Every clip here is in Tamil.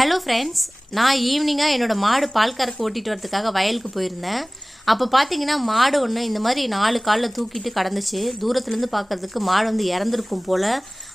ஹலோ ஃப்ரெண்ட்ஸ் நான் ஈவினிங்காக என்னோடய மாடு பால் கறக்க ஓட்டிகிட்டு வரதுக்காக வயலுக்கு போயிருந்தேன். அப்போ பார்த்தீங்கன்னா மாடு ஒன்று இந்த மாதிரி நாலு காலில் தூக்கிட்டு கடந்துச்சு. தூரத்துலேருந்து பார்க்கறதுக்கு மாடு வந்து இறந்துருக்கும் போல்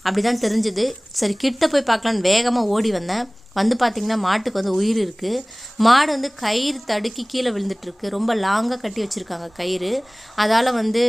அப்படி தான் தெரிஞ்சுது. சரி கிட்ட போய் பார்க்கலான்னு வேகமாக ஓடி வந்தேன். வந்து பார்த்தீங்கன்னா மாட்டுக்கு வந்து உயிர் இருக்குது மாடு வந்து கயிறு தடுக்கி கீழே விழுந்துட்டுருக்கு ரொம்ப லாங்காக கட்டி வச்சுருக்காங்க கயிறு. அதால் வந்து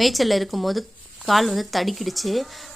மேய்ச்சலில் இருக்கும்போது கால் வந்து தடிக்கிடுச்சு.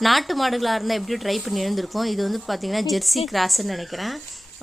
நாட்டு மாடுகளாக இருந்தால் எப்படியும் ட்ரை பண்ணி எழுந்திருக்கும் இது வந்து பார்த்திங்கன்னா ஜெர்சி கிராஸ்ன்னு நினைக்கிறேன்.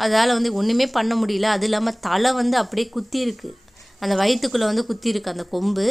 அதால் வந்து ஒன்றுமே பண்ண முடியல. அது இல்லாமல் தலை வந்து அப்படியே குத்தி இருக்கு அந்த வயிற்றுக்குள்ளே வந்து குத்தி இருக்கு அந்த கொம்பு.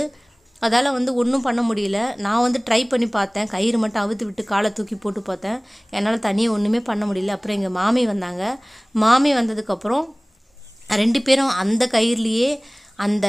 அதால் வந்து ஒன்றும் பண்ண முடியல. நான் வந்து ட்ரை பண்ணி பார்த்தேன். கயிறு மட்டும் அவுத்து விட்டு காலை தூக்கி போட்டு பார்த்தேன். என்னால் தனியாக ஒன்றுமே பண்ண முடியல. அப்புறம் எங்கள் மாமி வந்தாங்க. மாமி வந்ததுக்கப்புறம் ரெண்டு பேரும் அந்த கயிறுலேயே அந்த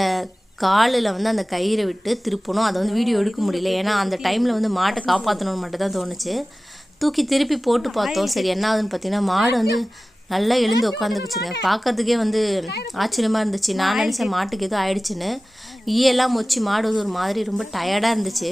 காலில் வந்து அந்த கயிறை விட்டு திருப்பணும். அதை வந்து வீடியோ எடுக்க முடியல. ஏன்னா அந்த டைமில் வந்து மாட்டை காப்பாற்றணும்னு மட்டும் தான் தோணுச்சு. தூக்கி திருப்பி போட்டு பார்த்தோம். சரி என்ன ஆகுதுன்னு பார்த்தீங்கன்னா மாடு வந்து நல்லா எழுந்து உட்காந்துக்குச்சுங்க. பார்க்கறதுக்கே வந்து ஆச்சரியமாக இருந்துச்சு. நான் நினச்சேன் மாட்டுக்கு எதுவும் ஆயிடுச்சுன்னு. ஈயெல்லாம் மொச்சி மாடு வந்து ஒரு மாதிரி ரொம்ப டயர்டாக இருந்துச்சு.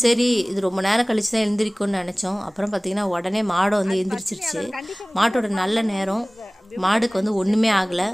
சரி இது ரொம்ப நேரம் கழிச்சு தான் எழுந்திரிக்கும்னு நினச்சோம். அப்புறம் பார்த்தீங்கன்னா உடனே மாடை வந்து எழுந்திரிச்சிருச்சு மாட்டோட நல்ல நேரம். மாடுக்கு வந்து ஒன்றுமே ஆகலை.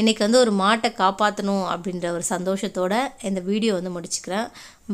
இன்றைக்கி வந்து ஒரு மாட்டை காப்பாற்றணும் அப்படின்ற ஒரு சந்தோஷத்தோட இந்த வீடியோ வந்து முடிச்சுக்கிறேன்.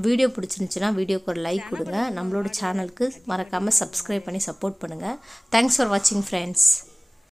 வீடியோ பிடிச்சிருந்துச்சுன்னா வீடியோக்கு ஒரு லைக் கொடுங்க. நம்மளோட சேனலுக்கு மறக்காமல் சப்ஸ்கிரைப் பண்ணி சப்போர்ட் பண்ணுங்கள் தேங்க்ஸ் ஃபார் வாட்சிங் ஃப்ரெண்ட்ஸ்